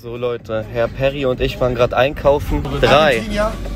So Leute, Herr Perry und ich waren gerade einkaufen. Drei,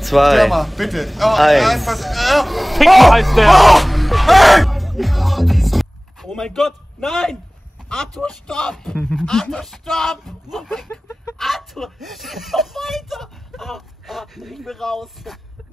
zwei, Klammer, bitte. Oh, eins. was, oh. Ficken heißt der! Oh mein Gott, nein! Arthur, stopp! Arthur, stopp! Oh. Arthur, komm weiter! Ah, ah, bring mir raus!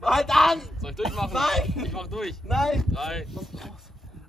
Halt an! Soll ich durchmachen? Nein! Ich mach durch. Nein! Drei.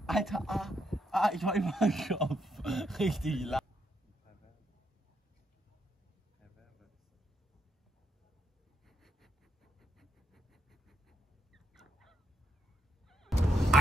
Alter, ah, ah, ich war immer im Kopf. Richtig lang.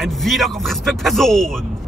Ein Wiederg auf Respektperson!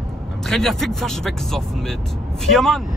Trennt der Fickflasche weggesoffen mit. Vier Mann!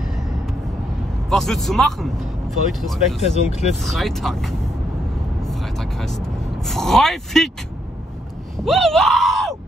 Was willst du machen? Folgt Respektperson Cliff. Freitag. Freitag heißt Freifick! Wow, wow!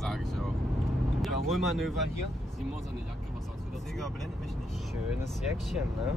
Sag ich auch. Überholmanöver hier. Simon seine Jacke, was sagst du dazu? Digga, blend mich nicht. Schönes Jäckchen, ne?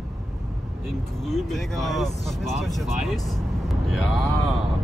In grün mit Digga, weiß, verpisst euch schwarz, jetzt mal. weiß. Ja.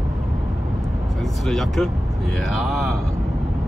Was ist zu der Jacke? Ja.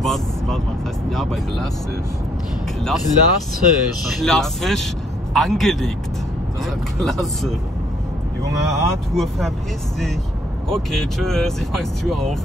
Was, was, was heißt denn ja bei Klassisch? Klassisch. Klassisch. Klassisch angelegt. Das hat klasse. Junge Arthur, verpiss dich. Okay, tschüss. Ich mach jetzt Tür auf.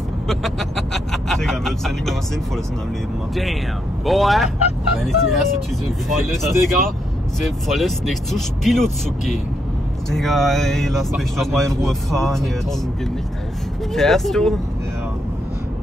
Digga, willst du endlich mal was Sinnvolles in deinem Leben machen? Damn. Boy. Wenn ich die erste Tüte Sinnvoll ist, Digga. Sinnvoll ist, nicht zu Spilo zu gehen. Digga, ey, lass mich doch mal in Ruhe fahren jetzt. Fährst du? Ja.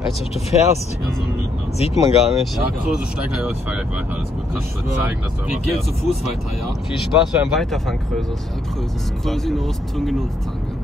Als ob du fährst. Ja, so ein Lügner. Sieht man gar nicht. Ja, Kröse, steig gleich aus, ich fahr gleich weiter, alles gut. Kannst du zeigen, dass du Wir gehen zu Fuß weiter, ja? Viel Spaß beim Weiterfahren, Krösus. Ja, Krösus, Krösinos, Tungenos, Tange.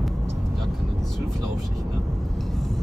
Jacke, ne? Die ist schön flauschig, ne?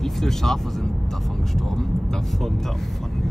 Wie viele Schafe sind davon gestorben? Davon. Davon.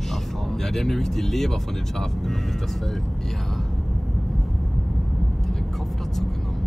Davon. Ja, die haben nämlich die Leber von den Schafen genommen, nicht das Fell. Ja. Die haben den Kopf dazu genommen.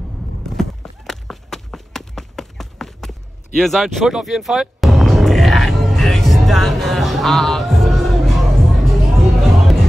Ihr seid schuld auf jeden Fall.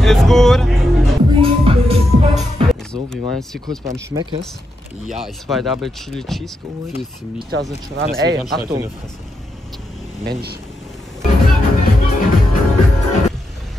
Ist gut. So, wir waren jetzt hier kurz beim Schmeckes. Ja, ich Zwei Double Chili Cheese geholt. Mie. Da sind schon an. Ey, Achtung. Mensch.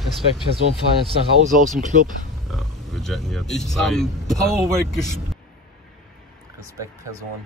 Respektperson fahren jetzt nach Hause aus dem Club. Ja, wir jetten jetzt. Ich am Powerwake gespielt. Respektperson.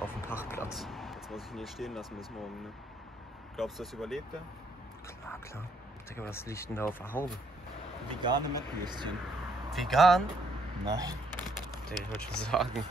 Auf dem Parkplatz. Jetzt muss ich ihn hier stehen lassen bis morgen, ne? Glaubst du, das überlebt er? Klar, klar. Digga, was liegt denn da auf der Haube? Vegane Mettwürstchen. Vegan? Nein. Ich würde schon sagen.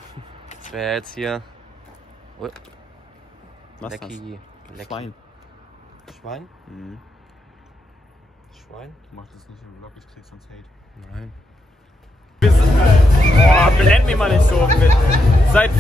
Das wäre jetzt hier. Oh, Was Lecki. Lecki. Schwein. Schwein? Mhm. Schwein? Mach das nicht im Vlog, ich krieg sonst Hate. Nein. Boah, blend mich mal nicht so. Seit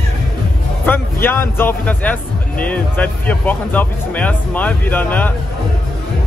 fünf Jahren sauf ich das erste. Nee, seit vier Wochen sauf ich zum ersten Mal wieder, ne?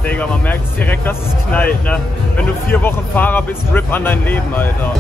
Digga, man merkt es direkt, dass es knallt, ne? Wenn du vier Wochen Fahrer bist, RIP an dein Leben, Alter.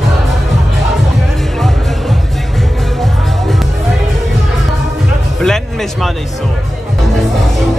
Blenden mich mal nicht so.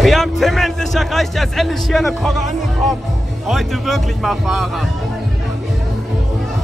Wir haben Tim endlich erreicht, er ist endlich hier in der Kogge angekommen. Heute wirklich mal Fahrer.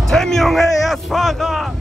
Tim, Junge, er ist Fahrer!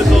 Made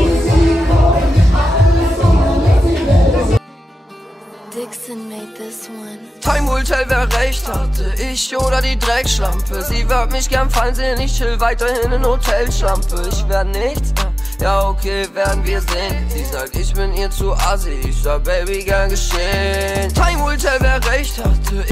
Time will tell, wer recht hatte, ich oder die Dreckschlampe. Sie wird mich gern fallen sehen, ich chill weiterhin in Hotelschlampe. Ich werd nichts, äh, ja okay, werden wir sehen. Sie sagt, ich bin ihr zu assi, ich sag, Baby, gern geschehen. Time will tell, wer recht hatte.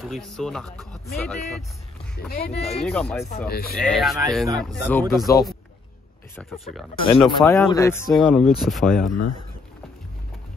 Du riechst so nach Kotze, Alter. Jägermeister. Ich, ich bin so besoffen. Ich sag dazu gar nichts. Wenn du feiern willst, Digga, dann willst du feiern, ne?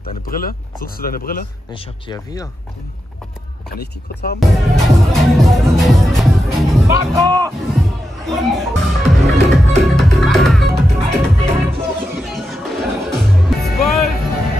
Deine Brille? Suchst du deine Brille? Ich hab die ja wieder. Kann ich die kurz haben?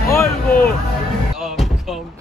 Euro!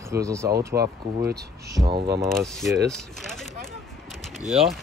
Größeres Auto abgeholt. Schauen wir mal, was hier ist. Ja. Wie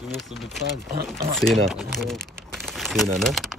viel musst du bezahlen? Zehner. Zehner, ne?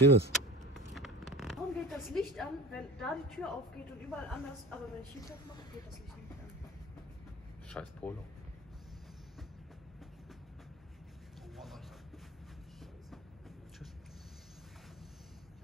Steht das? Warum geht das Licht an, wenn da die Tür aufgeht und überall anders, aber wenn ich hier Tür mache, geht das Licht nicht an? Scheiß Polo.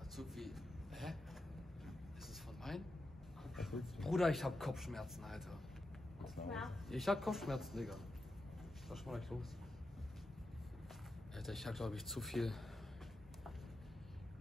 Dazu wie. Hä? Ist es von mein? Bruder, ich hab Kopfschmerzen, Alter. Ja. Ich hab Kopfschmerzen, Digga. Was ist mal gleich los? Alter, ich hab, glaube ich, zu viel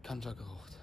Kanja geraucht.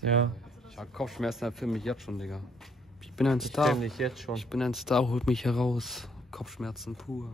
Ja. Ich hab Kopfschmerzen, er filmt mich jetzt schon, Digga. Ich bin ein Ich Star. dich jetzt schon. Ich bin ein Star, holt mich heraus. Kopfschmerzen pur.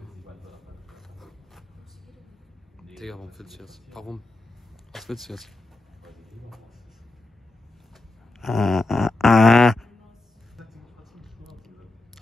Digga, warum willst du jetzt? Warum? Was willst du jetzt?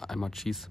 Einmal Cheese.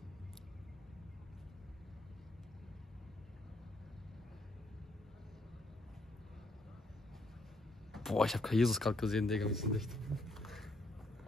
Boah, ich hab kein Jesus gerade gesehen, Digga. Was ist denn nicht?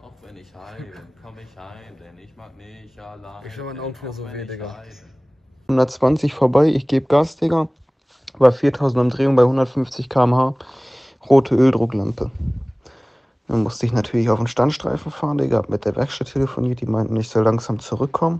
Auch wenn ich heim bin, komm ich heim, denn ich mag nicht allein. Ich will meinen Augen so weh, Digga. 120 vorbei, ich gebe Gas, Digga. Bei 4000 Umdrehungen bei 150 km/h. Rote Öldrucklampe. Dann musste ich natürlich auf den Standstreifen fahren, Digga. Hab mit der Werkstatt telefoniert, die meinten, ich soll langsam zurückkommen.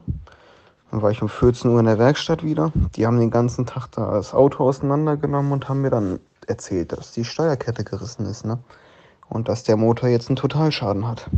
Dann war ich um 14 Uhr in der Werkstatt wieder. Die haben den ganzen Tag da das Auto auseinandergenommen und haben mir dann erzählt, dass die Steuerkette gerissen ist, ne? Und dass der Motor jetzt einen Totalschaden hat.